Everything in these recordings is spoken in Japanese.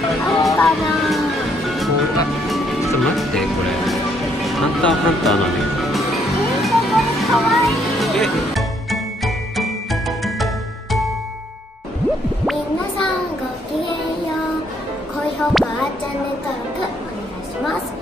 かなこれあちょっと待ってこれハンターハンターなんだけどえー、これかわいいえ皆さんごきげんよう。高評価チャンネル登録お願いします。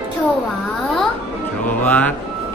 今日は今日は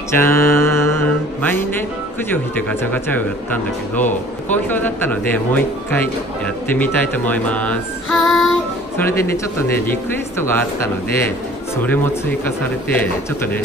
じゃーん前にねくじを引いてガチャガチャをやったんだけど好評だったのでもう一回やってみたいと思います。はい。それでねちょっとねリクエストがあったのでそれも追加されてちょっとね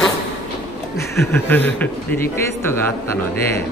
でリクエストがあったので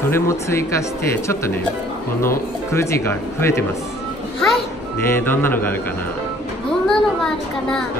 それも追加してちょっとねこのくじが増えてます。はい。ねどんなのがあるかな？どんなのがあるかな？あ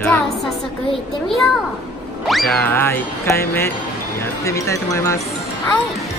じゃあ。じゃあ早速行ってみよう。じゃあ1回目やってみたいと思います。はい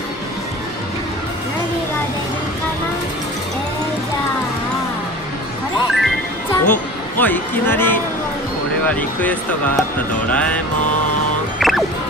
おおいきなりこれはリクエストがあったドラえもん。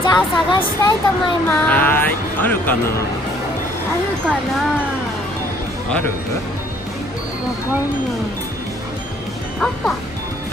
じゃあ探したいと思いまはーい。あるかな？すあるかな？ある？わかんない。あった。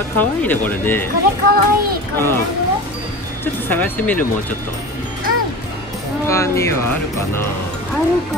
あかわいいねこれね。これかわいい。これうん。ちょっと探してみるもうちょっと。うん。他にはあるかなあるか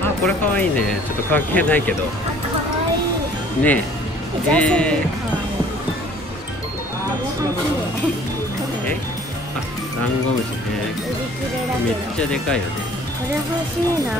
な？あこれかわいいね。ちょっと関係ないけどね。えこれ欲しいー、えあダンゴムシね。めっちゃでかいよね。これ欲しいな。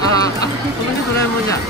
あああ同じドラえもんじゃん。おー。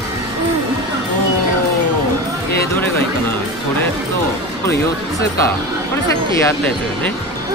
えー、どれがいいかな。これとこの4つか。これさっきあったやつよね。う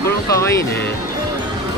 ん。これもかわいいね。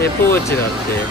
えポーチだって。あ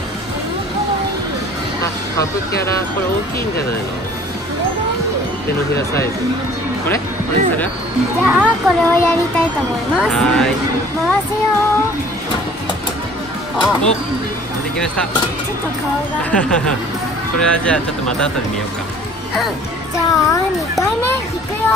カブキャラこれ大きいんじゃないの？手のひらサイズ。これ？これにする、じゃあこれをやりたいと思います。はーい。回すよ。お出てきました。ちょっと顔が。う んこれはじゃあちょっとまた後で見ようか。じゃあ2回目引くよ。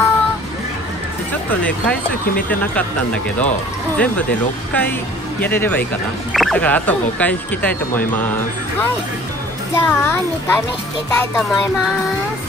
でちょっとね回数決めてなかったんだけど、うん。全部で6回やれればいいかな。だからあと5回引きたいと思います。はいじゃあ2回目引きたいと思います。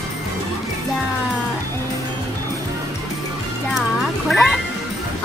じゃあえー、じゃあこれ。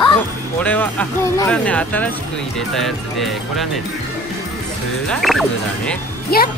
あおこれはあここれはね新しく入れたやつでこれはねスライムだね。やった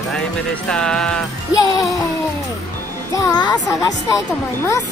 スライムでした。ーイエーイ！じゃあ探したいと思います。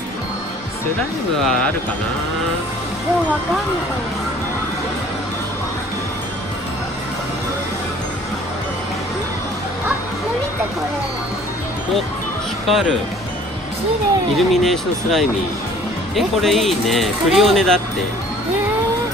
スライムはあるかな？でもわかんないてこれお光る。イルミネーションスライミーえこれいいね。クリオネだって。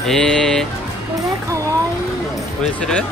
ええー、これかわいい。ー、これする？う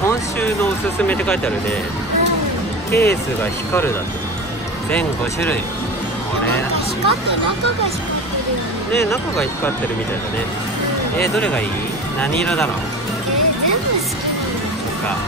今週のおすすめって書いてあるね。ケースが光るだって。全5種類。こん光って中が光ってるね中が光ってるみたいだね。えー、どれがいい？何色だろう？えー、全部好き。そっか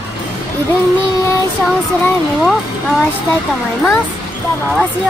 イルミネーションスライムを回したいと思います。じゃあ回すよ。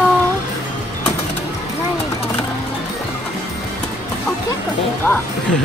何かなあ結構でか。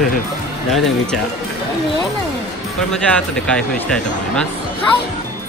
誰でも見ちゃう。い見えない。これもじゃあ後で開封したいと思います。はい。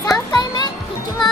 3回目。いきます。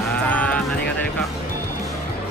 あー何が出るか。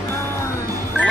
あーこれ。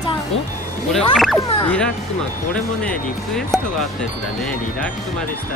じゃんお？これリラックマ。リラックマ。これもねリクエストがあったやつだね。リラックマでした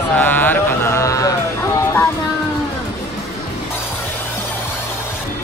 さああるかな？あるかな？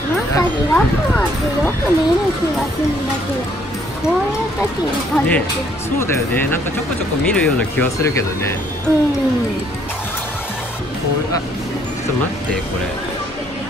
なんかリラックマってよく見る気がするんだけどこういう時に限ねって、そうだよね。なんかちょこちょこ見るような気はするけどね。うん。これあちょっと待ってこれ。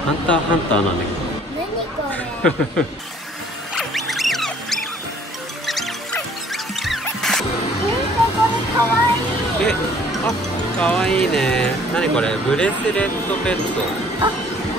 ハンターハンターなんだけ何これ？どえー、これかわいい。えあかわいいね。何これ？ブレスレットペット。あ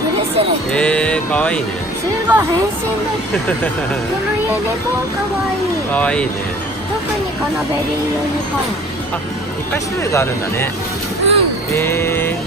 ブレスレット。えー、かわいいね。すごい変身です このユニコーンかわいい。かわいいね。特にこのベリーユニコーンあいっぱい種類があるんだね。え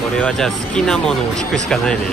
ー、これはじゃあ好きなものを引くしかないね。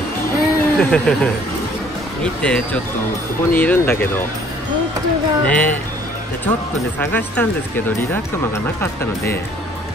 うん。見てちょっとここにいるんだけど。本当だ、ね。でちょっとね探したんですけどリラックマがなかったので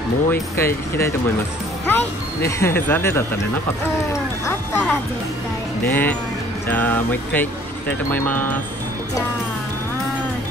もう一回引きたいと思います。はい。ね 残念だったね。なかっうんたねあったら絶対ねじゃあもう一回引きたいと思います。じゃあ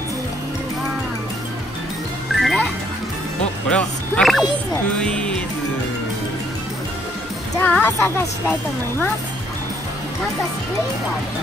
次はこれ。おこれは？あスクイーズ。スクイーズじゃあ探したいと思います。なんかスクイーズあった？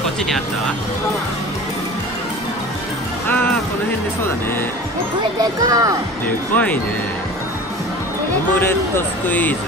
っこっちにあった？けあーこの辺でそうだね。えこれでかいでかいね。オムレットスクイーズ。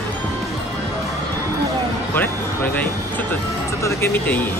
これ。これ？がいい？ちょっとちょっとだけ見ていい？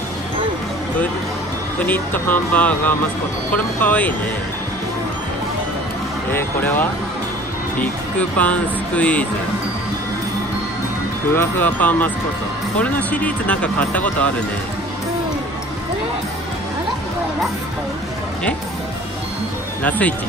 ププニットハンバーガーマスコット。これもかわいいね。えー、これは？ビッグパンスクイーズ。ふわふわパンマスコット。これのシリーズなんか買ったことあるね。え？ラスイチ？だ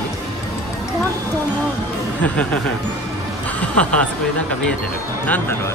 と思う あそこになんか見えてる。なんだろうあ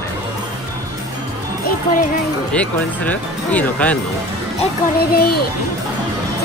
えこれがいいれえこれにする？いいの？買えんの？えこれでいい。じ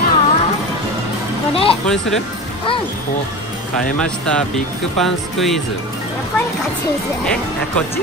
ゃあこれ。これにする？うん。お買えました。ビッグパンスクイーズ。やっぱり勝ちですえ？あこっち？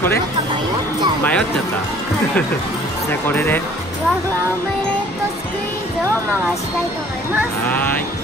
これ？迷っちゃっちゃった。じゃあこれで。ふわふわオムレットスクイーズを回したいと思います。はーい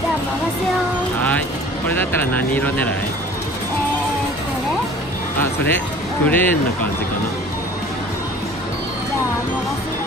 じゃあ回すよ。はーい。これだったら何色狙い？えー、これ？あそれ？グレーンな感じかな。じゃあ回すよ。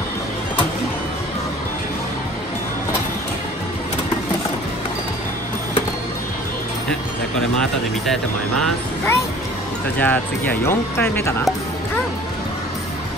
えじゃあこれも後で見たいと思います。はい。じゃあ次は4回目かな。うん。じ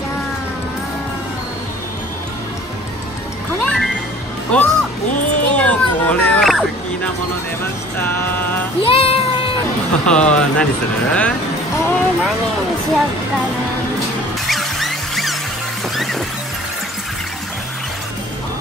ゃあこれ？おおなもの出ました。イエーイ。何するえー、何にしよっかな。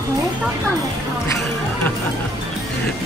これとかもかわ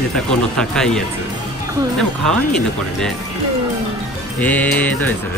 出たこの高いやつ。でも可愛いねこれね。うん。えー、どれする？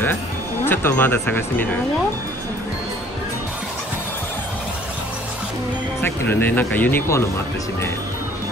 ちょっとまだ探してみる。さっきのねなんかユニコーンのもあったしね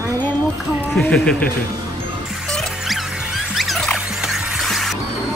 あれもかわいいこれ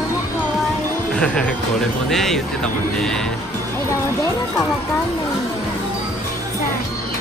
もかわいいこれもね言ってたもんね。えでも出るかわかんないんだ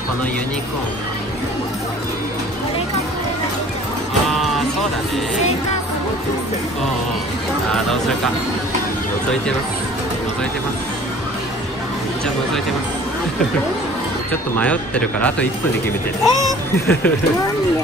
このユニコーン。これかこれああそうだがねああどうするか。覗いてます。覗いてます。じゃあ覗いてます ちょっと迷ってるからあと1分で決めてね。なんで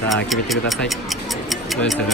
さあ決めてください。どれする？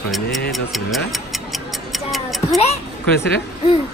これねどうする？じゃあこれ。これする？うん。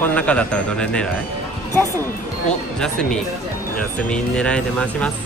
この中だったらどれ狙い？ジャスミン。おジャスミン。ジャスミン狙いで回します。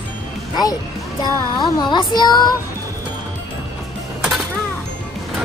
はい。じゃあ回すよ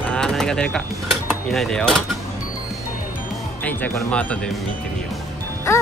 あー何が出るか。見ないでよ。はいじゃあこれも後で見てみよう。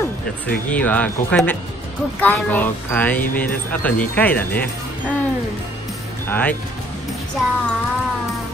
うん。じゃあ次は5回目。5回目。5回目です。あと2回だね。うん。はい。じゃあ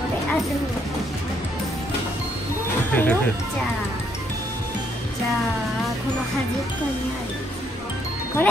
これあでも迷っちゃうじゃあこの端っこにある。これ？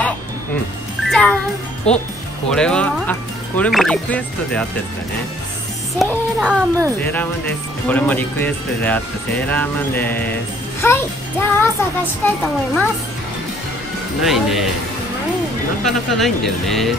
うん。じゃん。おこれはあこれもリクエストであったやつだね。セーラームーン。セーラームーンです。これもリクエストであったセーラームーンです。はい。じゃあ探したいと思います。ないね。なかなかないんだよね。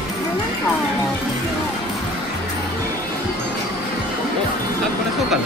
あこれそうかな？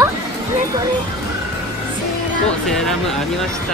あこれ。これおセーラームーンありました。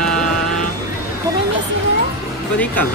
これにする？これでいいかな？う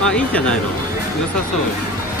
ん。あいいんじゃないの？良さそう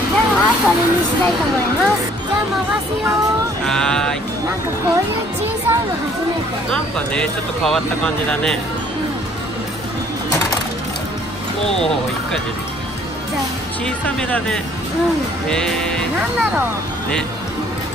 じゃあこれにしたいと思います。じゃあ回すよはーい。なんかこういう小さいの初めて。なんかねちょっと変わった感じだね。おお一回出てきじゃあ。た小さめだね。うん。へえなんだろう。ね。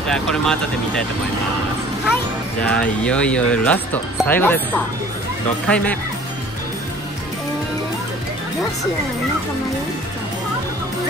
じゃあこれも後で見たいと思います。はい。じゃあいよいよラスト最後です。ラスト。6回目。えー、どうしよう。なんか迷う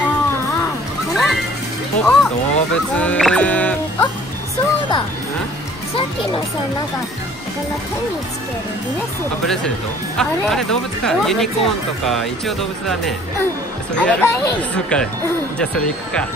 あおお動物。あそうだ。ん？さっきのさなんかこの手につけるリレット。あブレスレット？ああれ？動物か。ユニコーンとか一応動物だね。うん。それやる。あれがいい。そっか。じゃあそれ行くか。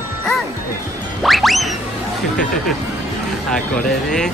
あこれね。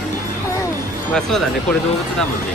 うん。まあそうだね。これ動物だもんね。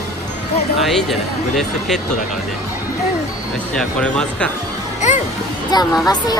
うんあいいじゃない？ブレスペットだからね。うん。よしじゃあこれ回すか。うんじゃあ回すよ。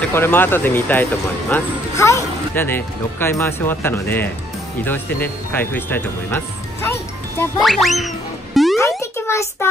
でこれも後で見たいと思います。はい。じゃあね6回回し終わったので移動してね開封したいと思います。はい。じゃあバイバイ。帰ってきました。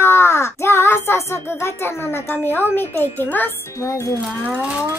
じゃあ早速ガチャの中身を見ていきます。まずは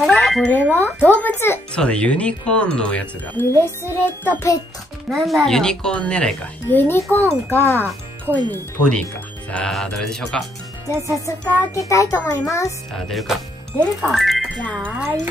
これ？これは？動物。そうねユニコーンのやつがブレスレットペット。なんだろう。ユニコーン狙いか。ユニコーンかポニー。ポニーか。さあどれでしょうか？じゃあ早速開けたいと思います。さあ出るか。出るか。じゃあ一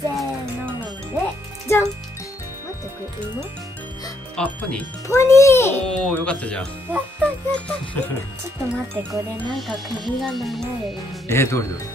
せーので。じゃん。待ってこれ馬？あポニー？ポニおおよかったじゃん。ーやったやった。ちょっと待ってこれなんか首が長い馬ね。えー、どれどれ？あ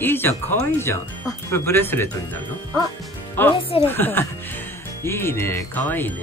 いいじゃん可愛いじゃん。あ。これブレスレットになるの？あブあレスレッ いいね可愛いね。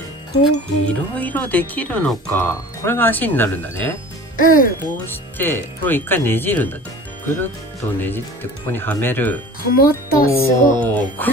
いろいろできるのか。これが足になるんだね。うん。こうしてこれ一回ねじるんだって。ぐるっとねじってここにはめる。ハマった。すごい。こ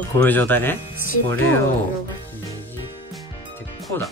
う。こういう状態ね。これをねじってこうだ。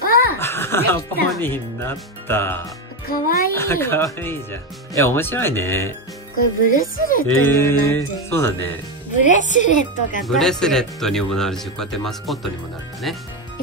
あ ポニーになった。かわい。い こ可愛いじゃん。いや面白いねれブレスレットえにもなってるー、そうだねブレスレットがブレスレト。ットにもなるしこうやってマスコットにもなるんだね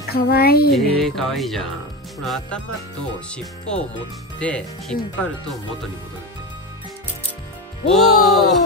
かわいいね。えー、かわいいじゃん。この頭と尻尾を持って引っ張ると元に戻るって、お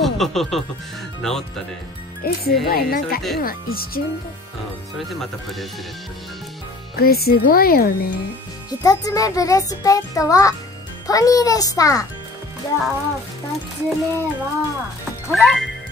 お 治ったね。えすごい、えーなんか今一瞬だうんそれでまたブレスレットになる。これすごいよね。一つ目ブレスペットはポニーでしたじゃあ二つ目はこれ。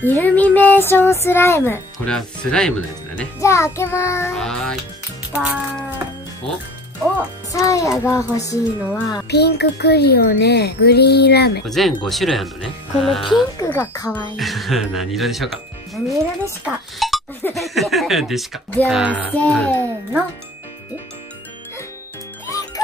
イルミネーションスライム。これはスライムのやつだね。じゃあ開けまはーい。バーン。おおサーヤが欲しいのはピンククリオネグリーンラメ。これ全5種類あるのね。このあピンクが可愛い。ー 何色でしょうか？何色でしか？でしか。じゃあせーーの。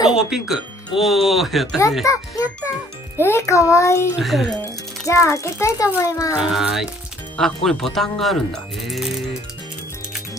おおピンク。おおやったやったやっねたえー、かわいいこれ。じゃあ開けたいと思いまはーい。あここにボタンがあるんだ。へえ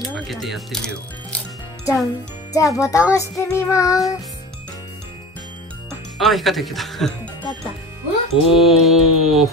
す開けてやってみよう。じゃん。じゃあボタンを押してみます。あ光った光っ光った。たおお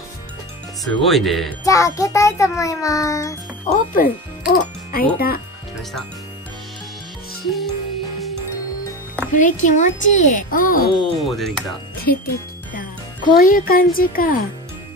すごいね。じゃあ開けたいと思います。オープン。お開いた。来ました。これ気持ちいい。おおおお出てきた。出てきたこういう感じか。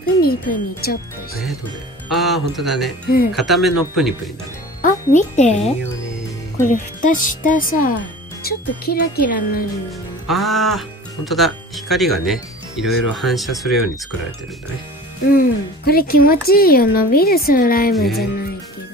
プニプニちょっとしえー、どれあー本当だね。うん。固めのプニプニだね。あ見て。これ蓋下さちょっとキラキラなるのあー本当だ。光がねいろいろ反射するように作られてるんだね。うん。これ気持ちいいよ。伸びるスライムじゃないけど、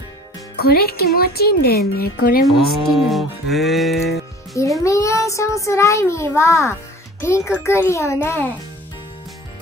これ気持ちいいんだよね。これも好きなの。へえイルミネーションスライミーはピンククリオネ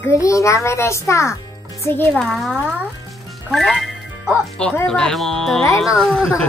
グリーンラメでした。次はこれ。おおこれはドラえ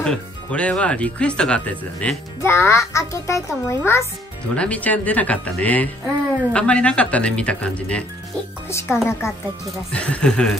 もん。これはリクエストがあったやつだね。じゃあ開けたいと思います。ドラミちゃん出なかったね。うん。あんまりなかったね見た感じね。1個しかなかった気がする。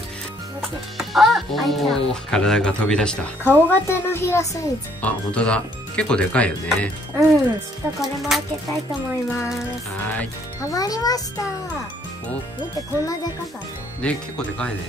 あお開いた。お体が飛び出した。顔が手のひらサイズ。あ本当だ。結構でかいよね。うん。ちょっとこれも開けたいと思います。はーい。ハマりましたお。見てこんなでかかった？ね結構でかいね。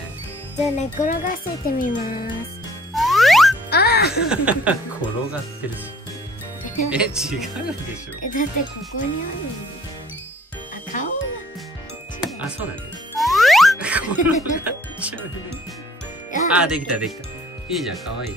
じゃあ寝転がせてみます。転がってる。しえ違うでしょえだってここにあるあ顔がこっちだあそうだね。転がっちゃうね。あできたできた。いいじゃんかわいい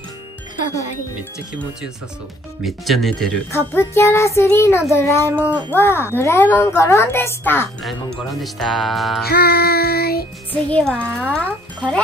かわいい。めっちゃ気持ちよさそう。めっちゃ寝てる。カプキャラ3のドラえもんはドラえもんゴロンでした。ドラえもんごろんでした。はーい。次はこれ。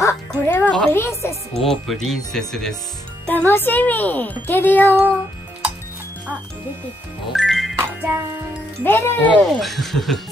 あこれはプリンセス。おープリンセスです。楽しみ。開けるよ。あ出てきお。たじゃーん。ベル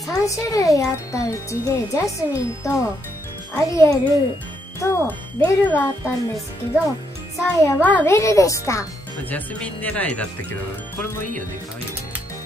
3種類あったうちでジャスミンとアリエルとベルがあったんですけどサーヤはベルでした。まあジャスミン狙いだったけどこれもいいよね。可愛いよね。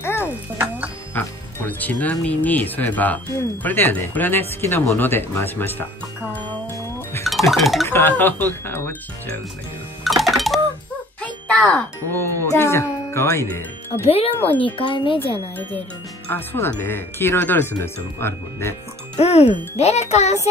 うんこれは。あこれちなみにそういえばうん。これだよね。これはね好きなもので回しました。顔。顔が落ちちゃうんだけ入った。どおおいいじゃーん。可愛いね。あベルも2回目じゃない？出るのあそうだね。黄色いドレスのやつもあるもんねうん。ベル完成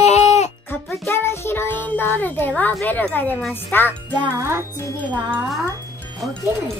カップキャラヒロインドールではベルが出ました。じゃあ次は、大きいのにしよ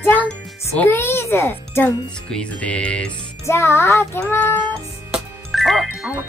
う。じゃんスクイーズじゃんスクイーズですじゃあ開けますお、開い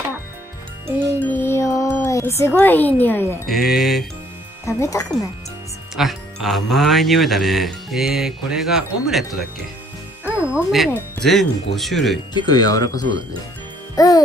た。いい匂い。すごいいい匂いだよ。えー、食べたくなっちゃあ甘い匂いだねえー、これがオムレットだっけ？う。うん、オムレット。ね全5種類結構柔らかそうだね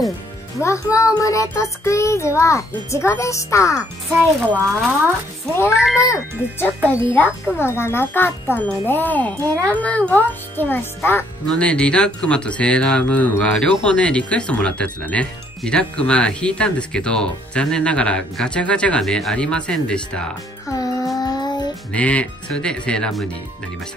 うん。ふわふわオムレットスクイーズはいちごでした。最後は、セーラームーン。で、ちょっとリラックマがなかったので、セーラームーンを引きました。このねリラックマとセーラームーンは両方ねリクエストもらったやつだねリラックマ引いたんですけど残念ながらガチャガチャがねありませんでしたはーい。ねそれでセーラームーンになりまし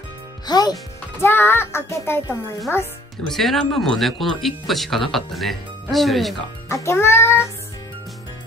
たはい。じゃあ、開けたいと思います。でもセーラームーンもねこの1個しかなかったねうん1種類しか、開けます。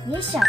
よいしょ。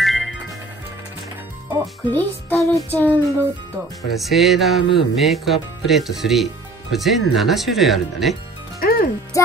お、クリスタルチューンロッド。これセーラームーンメイクアッププレート3これ全7種類あるんだねうん。じゃ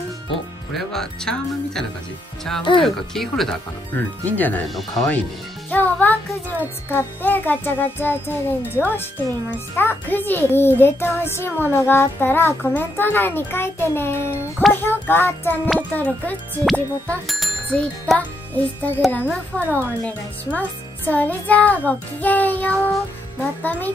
ーん。おこれはチャームみたいな感じチャームというかキーホルダーかなうん、いいんじゃないの？かわいいね今日はくじを使ってガチャガチャチャレンジをしてみました。くじに入れてほしいものがあったらコメント欄に書いてね。高評価、チャンネル登録、通知ボタン、Twitter、Instagram フォローお願いします。それじゃあごきげんよう。また見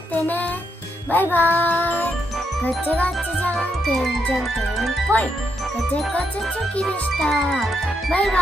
てね。バイバーイ。ガチャガチャじゃんけんじゃんけんぽい。ガチャガチャチョキでした。バイバ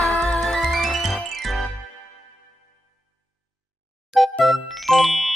ーイ。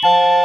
you